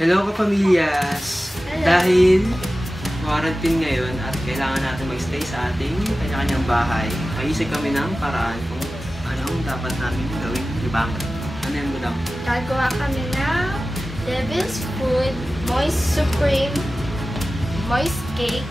Hello kapamilyas! Hello. Dahil quarantine ngayon at kailangan natin magstay sa ating kanya-kanyang bahay, maisip kami ng paraan kung anong dapat namin gawin libangan. Ano yan, Budang? Gagawa kami ng Devil's Food, Moist Supreme, Moist Cake,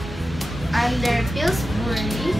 Under Pillsbury,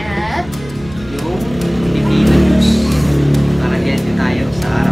at Yung pipino juice. Para healthy tayo sa araw-araw.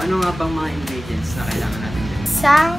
Ano nga bang mga ingredients na kailangan natin gawin? Isang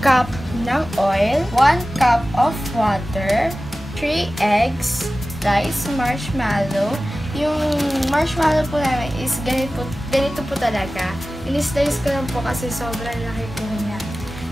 cup ng oil, 1 cup of water, 3 eggs, rice, marshmallow. Yung marshmallow po namin is ganito, ganito po talaga. In-slice ko lang po kasi sobrang laki po niya.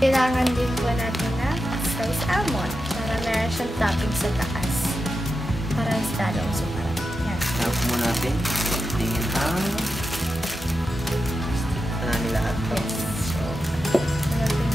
Kailangan din po natin na sliced almond para meron siyang topping sa taas. Para mas lalong sumarap. Yan. Tapos mo natin. Tingin ang ito namin lahat to. So,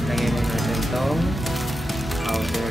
Lagyan mo natin itong powder.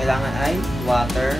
Kailangan ay water,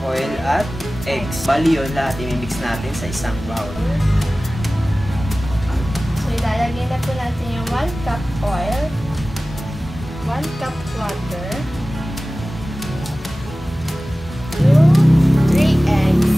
oil, at eggs. Bali yun lahat imimix natin sa isang bowl. So, ilalagay na po natin yung 1 cup oil, 1 cup water, yung 3 eggs,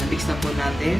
Na-mix na po natin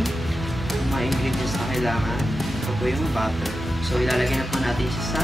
yung mga ingredients na kailangan. Ito po yung butter. So, ilalagay na po natin siya sa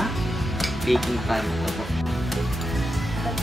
baking pan. Ito po.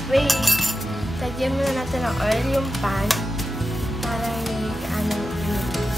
Wait, lagyan muna natin ng oil yung pan para hindi ano mix.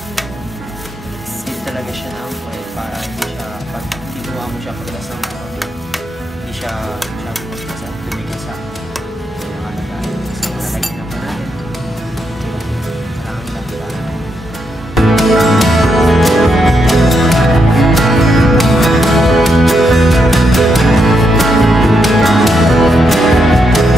Hindi talaga siya ng oil para hindi siya, pag ginawa mo siya pagkas hindi siya siya basta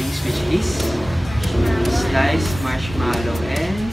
toppings which is sliced marshmallow and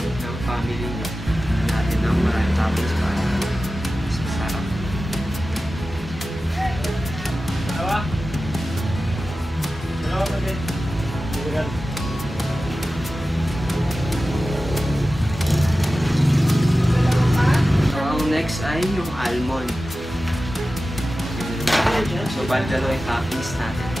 So, bali dalawa yung toppings natin.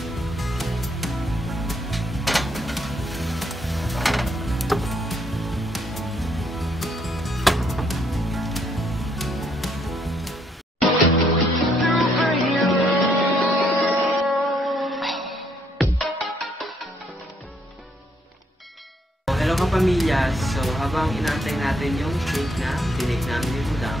Kapamilya, so habang inaantay natin yung cake na tinake namin yung udang,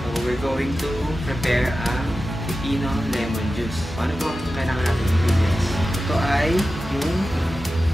so we're going to prepare ang pipino lemon juice. Ano ba ang kailangan natin ingredients? Ito ay yung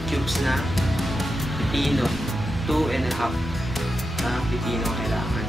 cubes na pipino. 2 and a half na pipino kailangan.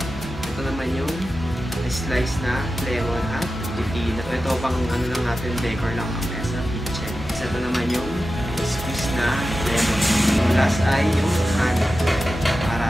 Ito naman yung slice na lemon at pipino. Ito pang ano lang natin, decor lang kami sa kitchen. Ito naman yung squeeze na lemon. Last ay yung honey para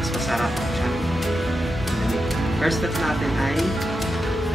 mas masarap siya. First step natin ay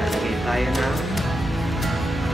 lalagay tayo ng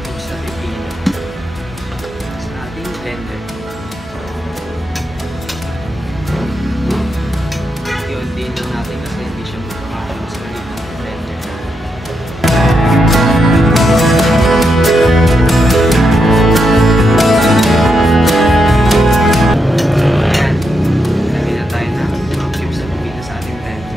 cubes na pipino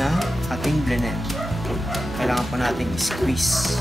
na ating blended. Kailangan po natin i-squeeze.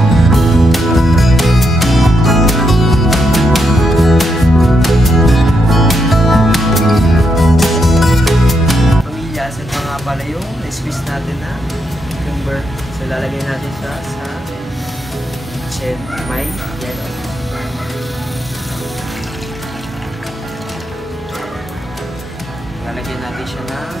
Siya ng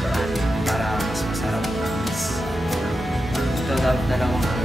honey para mas masarap. Ito dapat. Dalawang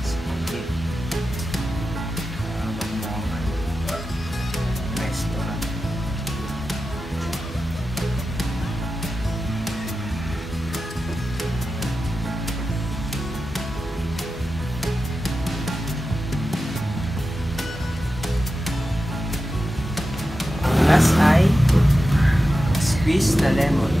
squeeze the lemon.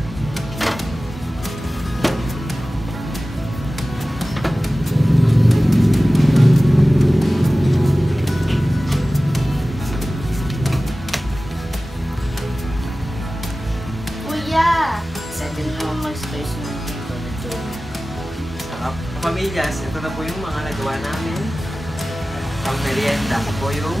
Merienda po yung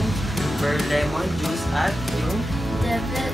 pearl lemon juice at yung Devil,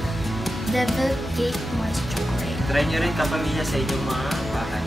devil cake moist chocolate. try nyo rin kapamilya sa inyong mga bahay.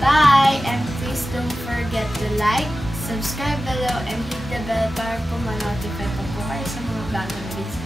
Bye! And please don't forget to like, subscribe below, and hit the bell para po ma-notify pa po kayo sa mga bagong videos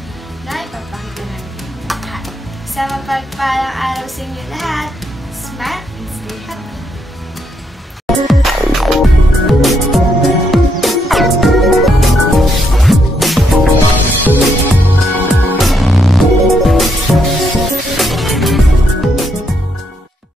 na ipapakita namin lahat. Sa mapagpalang araw sa inyo lahat, smile and